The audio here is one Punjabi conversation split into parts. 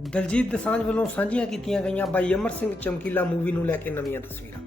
ਦਲਜੀਤ ਦਸਾਂਝ ਵੱਲੋਂ ਸਾਂਝੀਆਂ ਕੀਤੀਆਂ ਗਈਆਂ ਬਾਈ ਅਮਰ ਸਿੰਘ ਚਮਕੀਲਾ ਮੂਵੀ ਨੂੰ ਲੈ ਕੇ ਨਵੀਆਂ ਤਸਵੀਰਾਂ।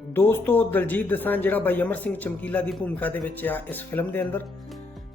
ਦੋਸਤੋ, ਦਲਜੀਤ ਦਸਾਂਝ ਜਿਹੜਾ ਬਾਈ ਅਮਰ ਸਿੰਘ ਚਮਕੀਲਾ ਦੀ ਭੂਮਿਕਾ ਦੇ ਵਿੱਚ ਆ ਇਸ ਫਿਲਮ ਦੇ ਅੰਦਰ।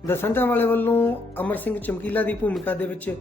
ਦਸਾਂਝਾਂ ਵਾਲੇ ਵੱਲੋਂ ਅਮਰ ਸਿੰਘ ਚਮਕੀਲਾ ਦੀ ਭੂਮਿਕਾ ਦੇ ਵਿੱਚ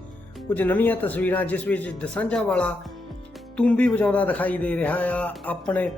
ਕੁਝ ਨਵੀਆਂ ਤਸਵੀਰਾਂ, ਜਿਸ ਵਿੱਚ ਦਸਾਂਝਾਂ ਵਾਲਾ ਤੂੰਬੀ ਵਜਾਉਂਦਾ ਦਿਖਾਈ ਦੇ ਰਿਹਾ ਆ, ਆਪਣੇ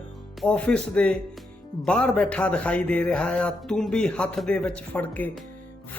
ਆਫਿਸ ਦੇ ਬਾਹਰ ਬੈਠਾ ਦਿਖਾਈ ਦੇ ਰਿਹਾ ਆ, ਤੂੰਬੀ ਹੱਥ ਦੇ ਵਿੱਚ ਫੜ ਕੇ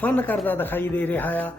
ਫਨ ਕਰਦਾ ਦਿਖਾਈ ਦੇ ਰਿਹਾ ਆ।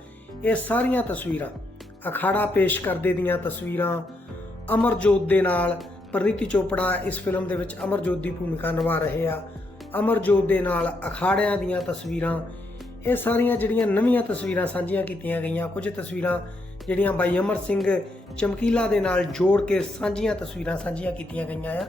ਇਹ ਸਾਰੀਆਂ ਤਸਵੀਰਾਂ ਅਖਾੜਾ ਪੇਸ਼ ਕਰਦੇ ਦੀਆਂ ਤਸਵੀਰਾਂ ਅਮਰਜੋਤ ਦੇ ਨਾਲ ਪ੍ਰਨੀਤੀ ਚੋਪੜਾ ਇਸ ਫਿਲਮ ਦੇ ਵਿੱਚ ਅਮਰਜੋਤ ਦੀ ਭੂਮਿਕਾ ਨਿਭਾ ਰਹੇ ਆ। ਅਮਰਜੋਤ ਦੇ ਨਾਲ ਅਖਾੜਿਆਂ ਦੀਆਂ ਤਸਵੀਰਾਂ, ਇਹ ਸਾਰੀਆਂ ਜਿਹੜੀਆਂ ਨਵੀਆਂ ਤਸਵੀਰਾਂ ਸਾਂਝੀਆਂ ਕੀਤੀਆਂ ਗਈਆਂ, ਕੁਝ ਤਸਵੀਰਾਂ ਜਿਹੜੀਆਂ ਬਾਈ ਅਮਰ ਸਿੰਘ ਚਮਕੀਲਾ ਦੇ ਨਾਲ ਜੋੜ ਕੇ ਸਾਂਝੀਆਂ ਤਸਵੀਰਾਂ ਸਾਂਝੀਆਂ ਕੀਤੀਆਂ ਗਈਆਂ ਆ।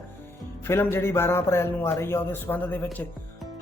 ਫਿਲਮ ਜਿਹੜੀ 12 ਅਪ੍ਰੈਲ ਨੂੰ ਆ ਰਹੀ ਆ, ਉਹਦੇ ਸਬੰਧ ਦੇ ਵਿੱਚ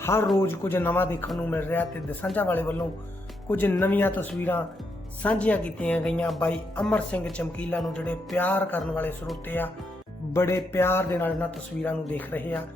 ਹਰ ਰੋਜ਼ ਕੁਝ ਨਵਾਂ ਦੇਖਣ ਨੂੰ ਮਿਲ ਰਿਹਾ ਤੇ ਦਸਾਂਝਾ ਵਾਲੇ ਵੱਲੋਂ ਕੁਝ ਨਵੀਆਂ ਤਸਵੀਰਾਂ ਸਾਂਝੀਆਂ ਕੀਤੀਆਂ ਗਈਆਂ। ਬਾਈ ਅਮਰ ਸਿੰਘ ਚਮਕੀਲਾ ਨੂੰ ਜਿਹੜੇ ਪਿਆਰ ਕਰਨ ਵਾਲੇ ਸਰੋਤੇ ਆ, ਬੜੇ ਪਿਆਰ ਦੇ ਨਾਲ ਇਹਨਾਂ ਤਸਵੀਰਾਂ ਨੂੰ ਦੇਖ ਰਹੇ ਆ।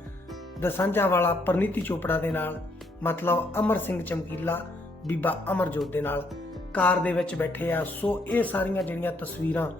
ਦਸਾਂਝਾ ਵਾਲਾ ਪ੍ਰਨੀਤੀ ਚੋਪੜਾ ਦੇ ਨਾਲ, ਮਤਲਬ ਅਮਰ ਸਿੰਘ ਚਮਕੀਲਾ, ਬੀਬਾ ਅਮਰਜੋਤ ਦੇ ਨਾਲ ਕਾਰ ਦੇ ਵਿੱਚ ਬੈਠੇ ਆ। ਸੋ ਇਹ ਸਾਰੀਆਂ ਜਿਹੜੀਆਂ ਤਸਵੀਰਾਂ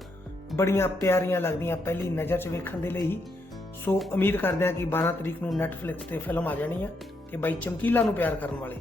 ਬੜੀਆਂ ਪਿਆਰੀਆਂ ਲੱਗਦੀਆਂ ਪਹਿਲੀ ਨਜ਼ਰ 'ਚ ਵੇਖਣ ਦੇ ਲਈ। ਹੀ ਸੋ ਉਮੀਦ ਕਰਦੇ ਹਾਂ ਕਿ 12 ਤਰੀਕ ਨੂੰ Netflix ਤੇ ਫਿਲਮ ਆ ਜਾਣੀ ਆ ਤੇ ਬਾਈ ਚਮਕੀਲਾ ਨੂੰ ਪਿਆਰ ਕਰਨ ਵਾਲੇ।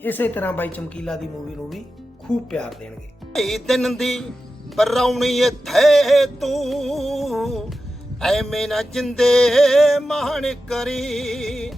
ਇਸੇ ਤਰ੍ਹਾਂ ਬਾਈ ਚਮਕੀਲਾ ਦੀ ਮੂਵੀ ਨੂੰ ਵੀ ਖੂਬ ਪਿਆਰ ਦੇਣਗੇ। ਢਾਈ ਦਿਨ ਦੀ ਪਰੌਣੀ ਇੱਥੇ ਤੂੰ। ਐਵੇਂ ਨਾ ਜਿੰਦੇ ਮਾਣ ਕਰੀ।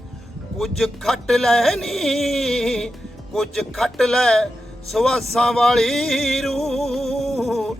ਕੁਝ ਖੱਟ ਲੈ ਨੀ, ਕੁਝ ਖੱਟ ਲੈ ਸਵਾਸਾਂ ਵਾਲੀ ਰੂ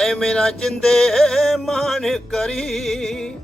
ਐਵੇਂ ਨਾ ਜਿੰਦੇ ਮਾਣ ਕਰੀ।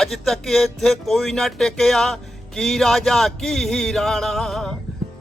ਅੱਜ ਤੱਕ ਇੱਥੇ ਕੋਈ ਨਾ ਟਿਕਿਆ, ਕੀ ਰਾਜਾ, ਕੀ ਹੀ ਰਾਣਾ।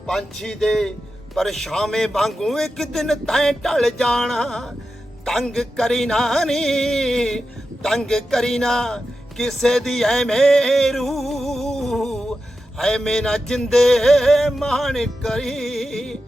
ਪੰਛੀ ਦੇ ਪਰ ਸ਼ਾਮੇ ਵਾਂਗੂ ਇੱਕ ਦਿਨ ਤੈਂ ਢਲ ਜਾਣਾ। ਤੰਗ ਕਰੀ ਨਾ ਨੀ ਤੰਗ ਕਰੀ ਨਾ ਕਿਸੇ ਦੀ ਐ ਮੇਰੂ। ਐ ਮੇਨਾ ਜਿੰਦੇ ਮਾਣ ਕਰੀ,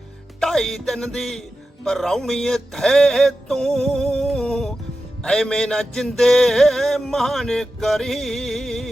ਢਾਈ ਦਿਨ ਦੀ ਪਰੌਣੀ ਇੱਥੇ ਤੂੰ। ਐਵੇਂ ਨਾ ਜਿੰਦੇ ਮਾਣ ਕਰੀ।